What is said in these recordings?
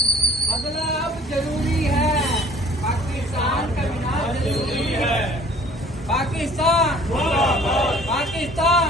बदलाव ज़रूरी है। पाकिस्तान का विनाश ज़रूरी है। पाकिस्तान। पाकिस्तान।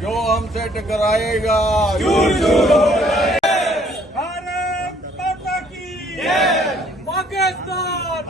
जो हमसे टकराएगा। भारत माता की पाकिस्तान।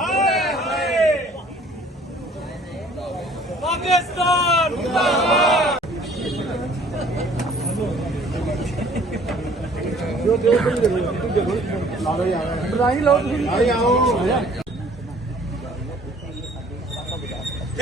पाकिस्तान।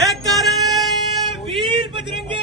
एक करे ਬਜਰੰਗੇ।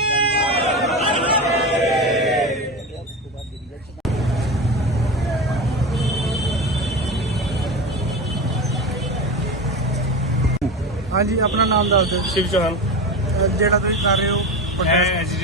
ਹਾਂਜੀ ਆਪਣਾ ਨਾਮ ਦੱਸ ਦਿਓ। ਸ਼ਿਵ ਚੌਹਾਨ। ਅਹ ਜਿਹੜਾ ਤੁਸੀਂ ਕਰ ਰਹੇ ਹੋ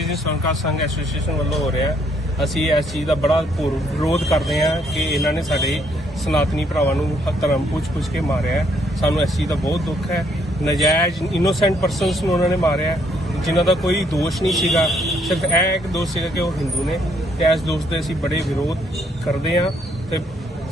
ਇਹ ਸੰਕਾ ਸੰਘ ਐਸੋਸੀਏਸ਼ਨ ਵੱਲੋਂ ਹੋ ਰਿਹਾ। ਅਸੀਂ ਇਸ ਚੀਜ਼ ਦਾ ਬੜਾ ਭੁਰ ਵਿਰੋਧ ਕਰਦੇ ਹਾਂ ਕਿ ਇਹਨਾਂ ਨੇ ਸਾਡੇ ਸਨਾਤਨੀ ਭਰਾਵਾਂ ਨੂੰ ਧਰਮ ਪੁੱਛ-ਪੁੱਛ ਕੇ ਮਾਰਿਆ। ਸਾਨੂੰ ਇਸ ਚੀਜ਼ ਦਾ ਬਹੁਤ ਦੁੱਖ ਹੈ। ਨਜਾਇਜ਼ ਇਨੋਸੈਂਟ ਪਰਸਨਸ ਨੂੰ ਉਹਨਾਂ ਨੇ ਮਾਰਿਆ। ਜਿਨ੍ਹਾਂ ਦਾ ਕੋਈ ਦੋਸ਼ ਨਹੀਂ ਸੀਗਾ ਸਿਰਫ ਇਹ ਇੱਕ ਦੋਸ਼ ਸੀਗਾ ਕਿ ਉਹ ਹਿੰਦੂ ਨੇ ਤੇ ਇਸ ਦੋਸ਼ ਦੇ ਅਸੀਂ ਬੜੇ ਵਿਰੋਧ ਕਰਦੇ ਹਾਂ ਤੇ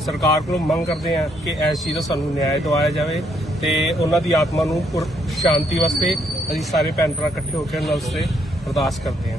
ਸਰਕਾਰ ਕੋਲੋਂ ਮੰਗ ਕਰਦੇ ਹਾਂ ਕਿ ਇਸ ਚੀਜ਼ ਦਾ ਸਾਨੂੰ ਨਿਆਂ ਦਿਵਾਇਆ ਜਾਵੇ ਤੇ ਉਹਨਾਂ ਦੀ ਆਤਮਾ ਨੂੰ ਪੁਰ- ਸ਼ਾਂਤੀ ਵਾਸਤੇ ਅਸੀਂ ਸਾਰੇ ਭੈਣ ਭਰਾ ਇਕੱਠੇ ਹੋ ਕੇ ਉਹਨਾਂ ਵਾਸਤੇ ਅਰਦਾਸ ਕਰਦੇ ਹਾਂ।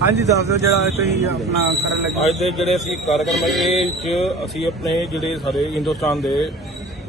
ਹਾਂਜੀ ਦੱਸ ਦਿਓ ਜਿਹੜਾ ਤੁਸੀਂ ਆਪਣਾ ਕਰਨ ਲੱਗੇ ਅੱਜ ਦੇ ਜਿਹੜੇ ਅਸੀਂ ਕਾਰਜਕ੍ਰਮ ਹੈ ਇਹ ਚ ਅਸੀਂ ਆਪਣੇ ਜਿਹੜੇ ਸਾਰੇ ਹਿੰਦੁਸਤਾਨ ਦੇ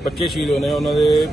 ਬੱਚੇ ਸ਼ਹੀਦ ਹੋਏ ਨੇ ਉਹਨਾਂ ਦੇ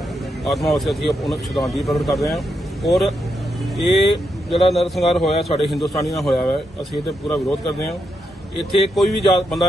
ਆਤਮਾ ਵਾਸਤੇ ਅਸੀਂ ਉਹਨਾਂ ਨੂੰ ਸ਼ਰਧਾਂਜਲੀ ਪ੍ਰਗਟ ਕਰਦੇ ਹਾਂ। ਔਰ ਇਹ ਜਿਹੜਾ ਨਰਸੰਹਾਰ ਹੋਇਆ, ਸਾਡੇ ਹਿੰਦੁਸਤਾਨੀ ਨਾਲ ਹੋਇਆ ਹੈ ਅਸੀਂ ਇਹਦੇ ਪੂਰਾ ਵਿਰੋਧ ਕਰਦੇ ਹਾਂ। ਇੱਥੇ ਕੋਈ ਵੀ ਜਾ, ਬੰਦਾ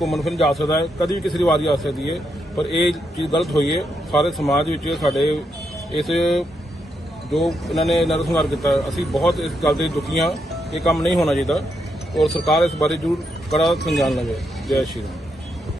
ਘੁੰਮਣ ਫਿਰਨ ਜਾ ਸਕਦਾ ਹੈ, ਕਦੀ ਵੀ ਕਿਸੇ ਦੀ ਆਵਾਜ਼ ਆ ਸਕਦੀ ਹੈ, ਪਰ ਇਹ ਚੀਜ਼ ਗਲਤ ਹੋਈ ਹੈ। ਸਾਰੇ ਸਮਾਜ ਵਿੱਚ ਸਾਡੇ ਇਸ ਜੋ ਇਹਨਾਂ ਨੇ ਨਰਸੰਹਾਰ ਕੀਤਾ, ਅਸੀਂ ਬਹੁਤ ਇਸ ਗੱਲ ਦੇ ਦੁਖੀ ਹਾਂ। ਇਹ ਕੰਮ ਨਹੀਂ ਹੋਣਾ ਚਾਹੀਦਾ ਔਰ ਸਰਕਾਰ ਇਸ ਬਾਰੇ ਜ਼ਰੂਰ ਕੜਾ ਸੰਜਾਨ ਲਵੇ ਜੈ ਸ਼੍ਰੀ ਰਾਮ।